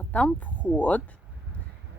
А там вход.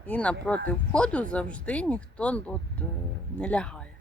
І напроти входу завжди ніхто от, е, не лягає.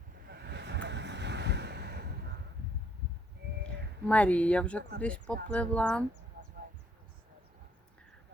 Марія вже кудись попливла.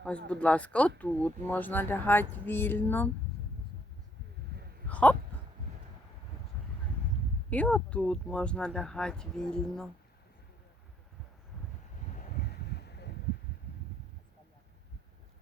Ось, будь ласка, отут можна лягати вільно. Хоп. І отут можна лягати вільно.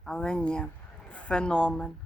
Але ні, феномен.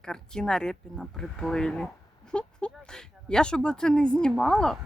Картина Репіна приплилі. Я щоб оце не знімала,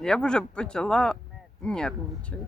я б вже почала нервничати.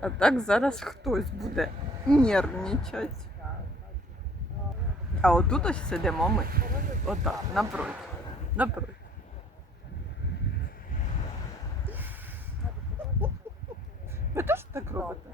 А так зараз хтось буде нервничати. А отут ось сидимо ми. Отак, напроти. Напроти. Ви теж так робите?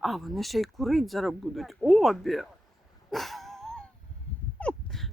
А, вони ще й курить зараз будуть. Обі.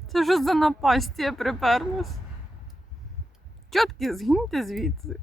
Це що за напастія приперлась? Чотки, згиньте звідси.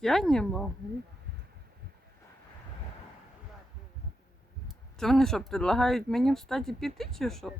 Я не можу. Це вони що, предлагають мені встати піти чи що?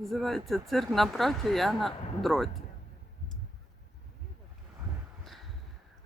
Називається цирк напроти, я на дроті.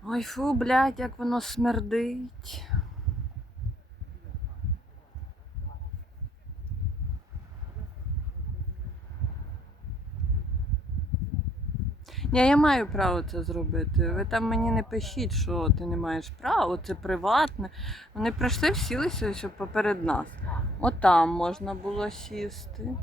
Ой, фу, блядь, як воно смердить. Ні, я маю право це зробити. Ви там мені не пишіть, що ти не маєш права, це приватне. Вони прийшли, всілися ще поперед нас. Отам можна було сісти.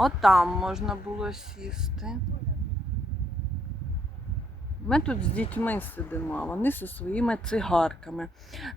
Отам можна було сісти. Ми тут з дітьми сидимо, вони зі своїми цигарками.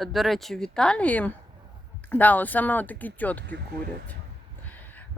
До речі, в Італії да, саме отакі тітки курять.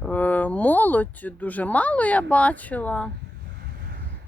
Е, Молодь дуже мало я бачила.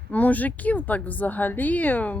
Мужиків так взагалі. е,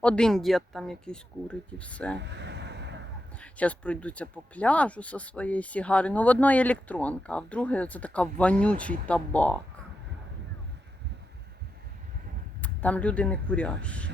Один дід там якийсь курить і все. Зараз пройдуться по пляжу зі своєю сігарою. Ну, в одної електронка, а в другої це така вонючий табак. Там люди не курящі.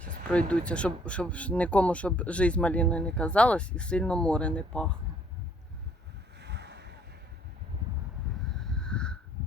Зараз пройдуться, щоб, щоб нікому, щоб жизнь маліною не казалась і сильно море не пахло.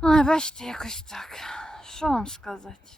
Ой, бачите, якось так. Що вам сказати?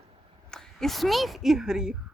І сміх, і гріх.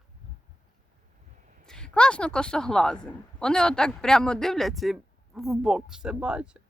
Класно косоглазим. Вони отак прямо дивляться і в бок все бачать.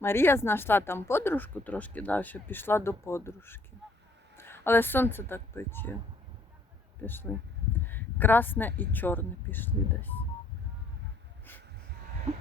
Марія знайшла там подружку трошки далі, пішла до подружки. Але сонце так пече. Пішли. Красне і чорне пішли десь.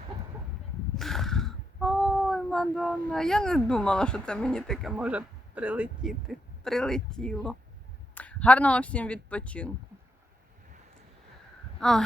Ой, Мадонна, я не думала, що це мені таке може прилетіти. Прилетіло. Гарного всім відпочинку. Ах,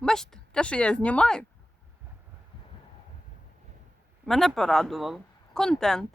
бачите, те, що я знімаю, мене порадувало. Контент.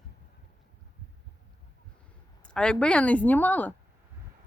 А якби я не знімала,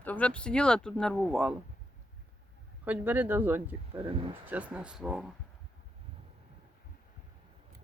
то вже б сиділа тут нервувала. Хоч бери да зонтик перенос, чесне слово.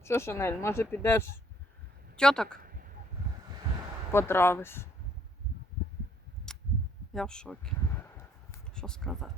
Що, Шанель, може підеш тьоток потравиш? Я в шокі. Що сказати?